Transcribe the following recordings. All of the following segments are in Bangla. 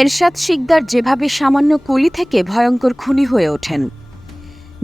এরশাদ শিকদার যেভাবে সামান্য কুলি থেকে ভয়ঙ্কর খুনি হয়ে ওঠেন।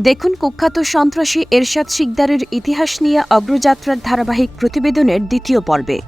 দেখুন কুখ্যাত সন্ত্রাসী এরশাদ শিকদারের ইতিহাস নিয়ে অগ্রযাত্রার ধারাবাহিক প্রতিবেদনের দ্বিতীয় পর্বে।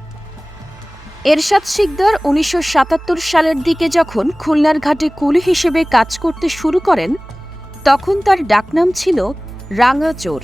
এরশাদ শিকদার উনিশশো সাতাত্তর সালের দিকে যখন খুলনার ঘাটে কুলি হিসেবে কাজ করতে শুরু করেন, তখন তার ডাকনাম ছিল রাঙা চোর।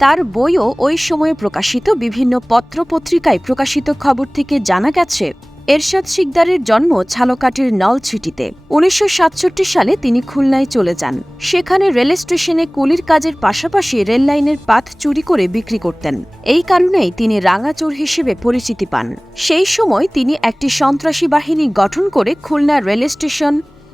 তার বইও ওই সময়ে প্রকাশিত বিভিন্ন পত্রপত্রিকায় প্রকাশিত খবর থেকে জানা গেছে এরশাদ শিকদারের জন্ম ছালকাটির নলছিটিতে। উনিশশো সাতষট্টি সালে তিনি খুলনায় চলে যান। সেখানে রেল স্টেশনে কুলির কাজের পাশাপাশি রেললাইনের পাত চুরি করে বিক্রি করতেন। এই কারণেই তিনি রাঙাচোর হিসেবে পরিচিতি পান। সেই সময় তিনি একটি সন্ত্রাসী বাহিনী গঠন করে খুলনা রেল স্টেশন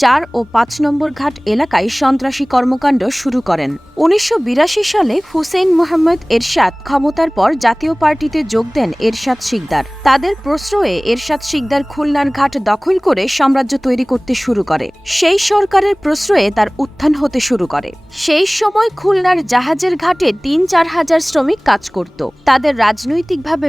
চার ও পাঁচ নম্বর ঘাট এলাকায় সন্ত্রাসী কর্মকাণ্ড শুরু করেন। উনিশশো বিরাশি সালে হুসেইন মোহাম্মদ এরশাদ ক্ষমতার পর জাতীয় পার্টিতে যোগ দেন এরশাদ শিকদার। তাদের প্রশ্রয়ে এরশাদ শিকদার খুলনার ঘাট দখল করে সাম্রাজ্য তৈরি করতে শুরু করে। সেই সরকারের প্রশ্রয়ে তার উত্থান হতে শুরু করে। সেই সময় খুলনার জাহাজের ঘাটে তিন চার হাজার শ্রমিক কাজ করত। তাদের রাজনৈতিকভাবে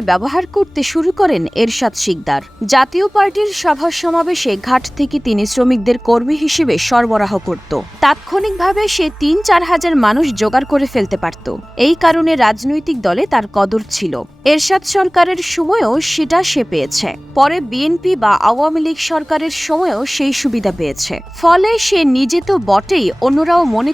ব্যবহার করতে শুরু করেন এরশাদ শিকদার। জাতীয় পার্টির সভা সমাবেশে ঘাট থেকে তিনি শ্রমিকদের কর্মী হিসেবে সরবরাহ করত। তাৎক্ষণিকভাবে সে তিন চার হাজার মানুষ জোগাড় করে ফেলতে পারত। এই কারণে রাজনৈতিক দলে তার কদর ছিল। এরশাদ সরকারের সময়ও সেটা সে পেয়েছে। পরে বিএনপি বা আওয়ামী লীগ সরকারের সময়ও সেই সুবিধা পেয়েছে। ফলে সে নিজে তো বটেই অন্যরাও মনে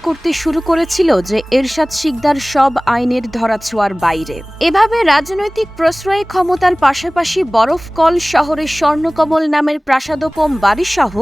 করতে শুরু করেছিল যে এরশাদ শিকদার সব আইনের ধরাছোঁয়ার বাইরে। এভাবে রাজনৈতিক প্রশ্রয় ক্ষমতার পাশাপাশি বরফকল শহরের স্বর্ণকমল নামের প্রাসাদোপম বাড়িসহ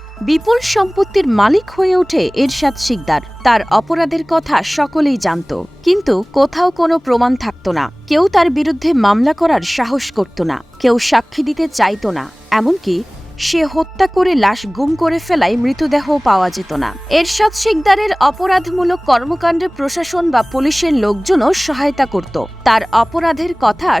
বিপুল সম্পত্তির মালিক হয়ে ওঠে এরশাদ শিকদার। তার অপরাধের কথা সকলেই জানত। কিন্তু কোথাও কোনো প্রমাণ থাকত না। কেউ তার বিরুদ্ধে মামলা করার সাহস করত না। কেউ সাক্ষী দিতে চাইত না। এমনকি সে হত্যা করে লাশ গুম করে ফেলায় মৃতদেহ পাওয়া যেত না। এরশাদ শিকদারের অপরাধমূলক কর্মকাণ্ডে প্রশাসন বা পুলিশের লোকজনও সহায়তা করত। তার অপরাধের কথা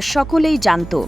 সকলেই জানত।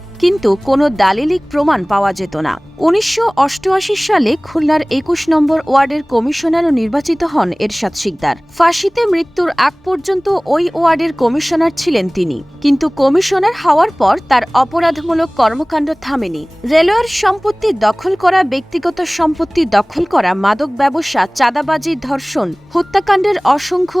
কিন্তু কোনো দালিলিক প্রমাণ পাওয়া যেত না। উনিশশো অষ্টআশি সালে খুলনার একুশ নম্বর ওয়ার্ডের কমিশনারও নির্বাচিত হন এরশাদ শিকদার। ফাঁসিতে মৃত্যুর আগ পর্যন্ত ওই ওয়ার্ডের কমিশনার ছিলেন তিনি। কিন্তু কমিশনার হওয়ার পর তার অপরাধমূলক কর্মকাণ্ড থামেনি। রেলওয়ের সম্পত্তি দখল করা, ব্যক্তিগত সম্পত্তি দখল করা, মাদক ব্যবসা, চাঁদাবাজি, ধর্ষণ, হত্যাকাণ্ডের অসংখ্য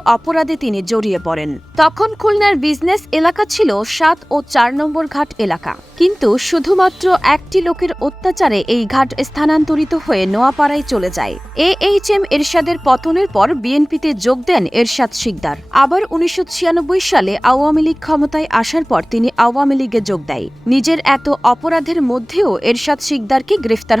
অপরাধে তিনি জড়িয়ে পড়েন। তখন খুলনার বিজনেস এলাকা ছিল সাত ও চার নম্বর ঘাট এলাকা। কিন্তু শুধুমাত্র একটি লোকের অত্যাচারে এই ঘাট স্থানান্তরিত হয়ে নোয়াপাড়ায় চলে যায়। এ এইচ এম এরশাদের পতনের পর বিএনপিতে যোগ দেন এরশাদ শিকদার। আবার উনিশশো ছিয়ানব্বই সালে আওয়ামী লীগ ক্ষমতায় আসার পর তিনি আওয়ামী লীগে যোগ দেয়। নিজের এত অপরাধের মধ্যেও এরশাদ শিকদারকে গ্রেফতার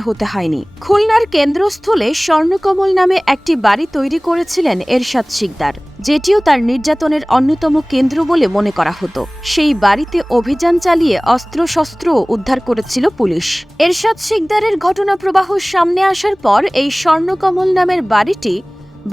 হতে হয়নি। খুলনার কেন্দ্রস্থলে স্বর্ণকমল নামে একটি বাড়ি তৈরি করেছিলেন এরশাদ শিকদার। যেটিও তার নির্যাতনের অন্যতম কেন্দ্র বলে মনে করা হতো। সেই বাড়িতে অভিযান চালিয়ে অস্ত্রশস্ত্র উদ্ধার করেছিল পুলিশ। এরশাদ শিকদারের ঘটনা প্রবাহ সামনে আসার পর এই স্বর্ণকমল নামের বাড়িটি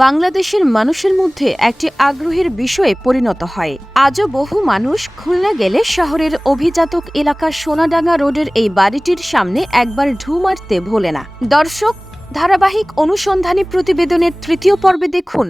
বাংলাদেশের মানুষের মধ্যে একটি আগ্রহের বিষয়ে পরিণত হয়। আজও বহু মানুষ খুলনা গেলে শহরের অভিজাতক এলাকা সোনাডাঙ্গা রোডের এই বাড়িটির সামনে একবার ঢু মারতে ভোলে না। দর্শক, ধারাবাহিক অনুসন্ধানী প্রতিবেদনের তৃতীয় পর্বে দেখুন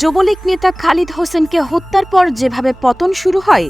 যুবলীগ নেতা খালিদ হোসেনকে হত্যার পর যেভাবে পতন শুরু হয়,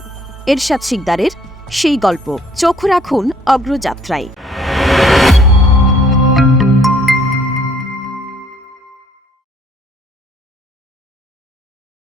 এরশাদ শিকদারের সেই গল্প। চোখ রাখুন অগ্রযাত্রায়।